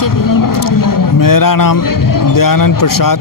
मेरा नाम दयानंद प्रसाद।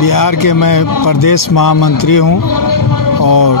बिहार के मैं प्रदेश महामंत्री हूँ और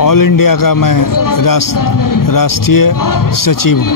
ऑल इंडिया का मैं राष्ट्रीय सचिव हूँ।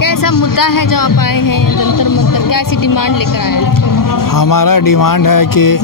कैसा मुद्दा है जो आप आए हैं जंतर मंतर क्या ऐसी डिमांड लेकर आए हैं? हमारा डिमांड है कि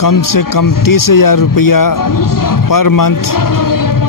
कम से कम तीस हज़ार रुपया पर मंथ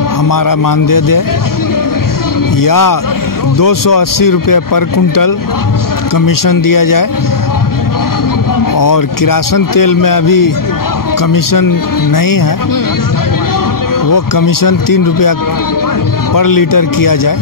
हमारा मानदेय दे या दो सौ अस्सी रुपये पर कुंटल कमीशन दिया जाए। और किरासन तेल में अभी कमीशन नहीं है। वो कमीशन तीन रुपया पर लीटर किया जाए,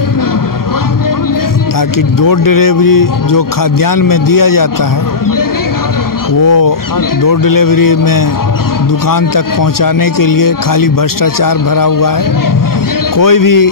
ताकि डोर डिलीवरी जो खाद्यान्न में दिया जाता है, वो डोर डिलीवरी में दुकान तक पहुँचाने के लिए खाली भ्रष्टाचार भरा हुआ है। कोई भी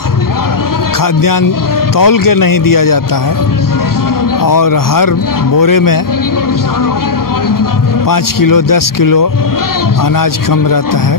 खाद्यान्न तौल के नहीं दिया जाता है और हर बोरे में पाँच किलो, दस किलो अनाज कम रहता है।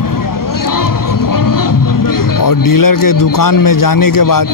और डीलर के दुकान में जाने के बाद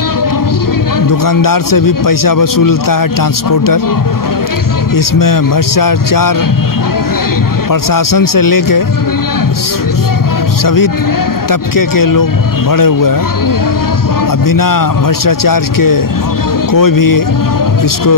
दुकानदार से भी पैसा वसूलता है ट्रांसपोर्टर। इसमें भ्रष्टाचार प्रशासन से लेके सभी तबके के लोग भरे हुए हैं। अब बिना भ्रष्टाचार के कोई भी इसको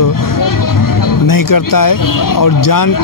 नहीं करता है। और जान,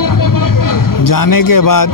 जाने के बाद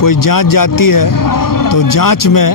कोई जाँच जाती है तो जाँच में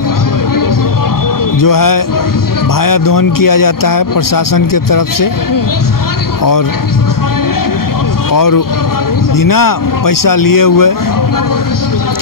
जो है भाया दोहन किया जाता है प्रशासन के तरफ़ से। और और बिना पैसा लिए हुए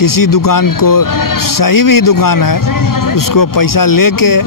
किसी दुकान को सही भी दुकान है उसको पैसा लेके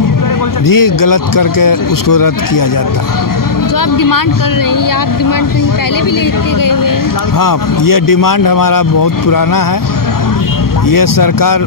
भी गलत करके उसको रद्द किया जाता है। जो आप डिमांड कर रहे हैं आप डिमांड कहीं पहले भी लेके गए हुए हैं? हाँ ये डिमांड हमारा बहुत पुराना है। ये सरकार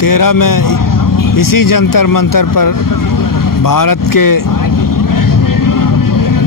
तेरह में इसी जंतर मंतर पर भारत के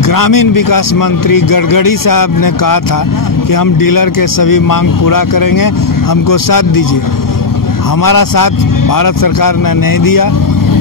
ग्रामीण विकास मंत्री गडकरी साहब ने कहा था कि हम डीलर के सभी मांग पूरा करेंगे हमको साथ दीजिए। हमारा साथ भारत सरकार ने नहीं दिया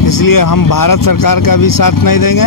इसलिए हम भारत सरकार का भी साथ नहीं देंगे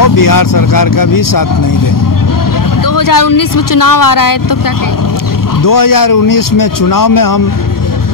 और बिहार सरकार का भी साथ नहीं देंगे। 2019 में चुनाव आ रहा है तो क्या कहेंगे? 2019 में चुनाव में हम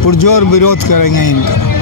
पुरजोर विरोध करेंगे इनका।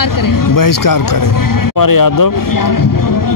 बहिष्कार करें। बहिष्कार करें। कुमार यादव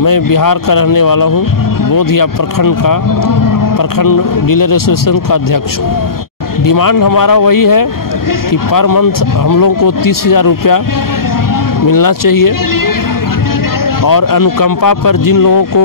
मैं बिहार का रहने वाला हूँ बोधिया प्रखंड का प्रखंड डीलर एसोसिएशन का अध्यक्ष हूँ। डिमांड हमारा वही है कि पर मंथ हम लोग को तीस हज़ार रुपया मिलना चाहिए और अनुकंपा पर जिन लोगों को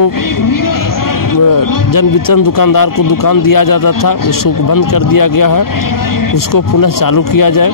जन वितरण दुकानदार को दुकान दिया जाता था उसको बंद कर दिया गया है उसको पुनः चालू किया जाए।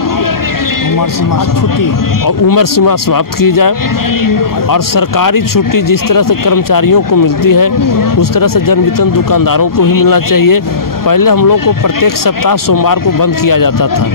उम्र सीमा छुट्टी। और उम्र सीमा समाप्त की जाए। और सरकारी छुट्टी जिस तरह से कर्मचारियों को मिलती है उस तरह से जन वितरण दुकानदारों को भी मिलना चाहिए। पहले हम लोग को प्रत्येक सप्ताह सोमवार को बंद किया जाता था।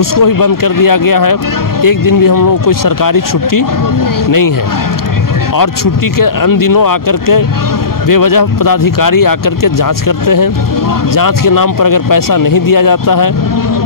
उसको ही बंद कर दिया गया है। एक दिन भी हम लोग कोई सरकारी छुट्टी नहीं है। और छुट्टी के अन्य दिनों आकर के बेवजह पदाधिकारी आकर के जाँच करते हैं। जाँच के नाम पर अगर पैसा नहीं दिया जाता है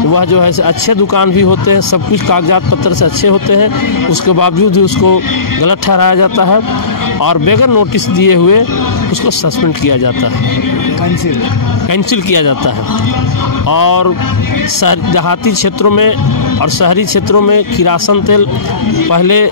वह जो है अच्छे दुकान भी होते हैं सब कुछ कागजात पत्र से अच्छे होते हैं। उसके बावजूद भी उसको गलत ठहराया जाता है और बगैर नोटिस दिए हुए उसको सस्पेंड किया जाता है। कैंसिल। कैंसिल किया जाता है। और देहाती क्षेत्रों में और शहरी क्षेत्रों में किरासन तेल पहले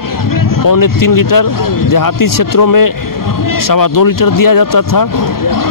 पौने तीन लीटर देहाती क्षेत्रों में सवा दो लीटर दिया जाता था।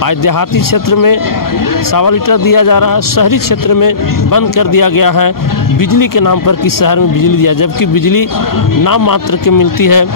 आज देहाती क्षेत्र में सवा लीटर दिया जा रहा है। शहरी क्षेत्र में बंद कर दिया गया है। बिजली के नाम पर किस शहर में बिजली दिया? जबकि बिजली नाम मात्र के मिलती है।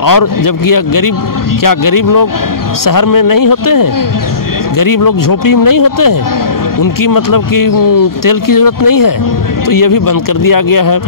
और जबकि यह गरीब, क्या गरीब लोग शहर में नहीं होते हैं? गरीब लोग झोपड़ी में नहीं होते हैं। उनकी मतलब कि तेल की ज़रूरत नहीं है। तो ये भी बंद कर दिया गया है।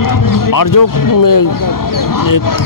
और जो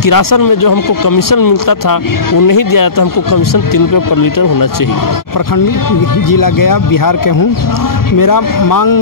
किरासन में जो हमको कमीशन मिलता था, वो नहीं दिया जाता। हमको कमीशन तीन रुपये पर लीटर होना चाहिए। प्रखंड जिला गया, बिहार के हूँ। मेरा मांग,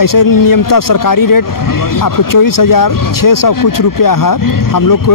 ऐसे नियमता सरकारी रेट, आपको चौबीस हज़ार छः सौ कुछ रुपया है। हम लोग को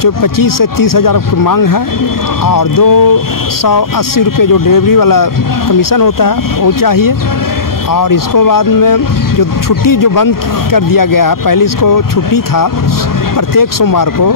जो पच्चीस से तीस हज़ार की मांग है और दो सौ अस्सी रुपये जो डिलीवरी वाला कमीशन होता है, वो चाहिए। और इसको बाद में जो छुट्टी जो बंद कर दिया गया है, पहले इसको छुट्टी था प्रत्येक सोमवार को,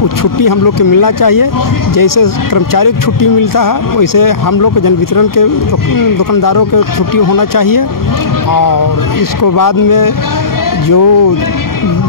वो छुट्टी हम लोग को मिलना चाहिए। जैसे कर्मचारी को छुट्टी मिलता है, वैसे हम लोग को जन वितरण के दुकानदारों को छुट्टी होना चाहिए। और इसको बाद में जो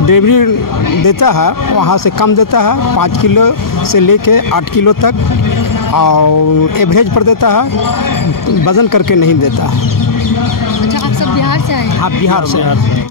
डिलीवरी देता है वहाँ से कम देता है पाँच किलो से लेके आठ किलो तक और एवरेज पर देता है वज़न करके नहीं देता। है अच्छा आप सब बिहार से आए हैं? आप बिहार से बिहार से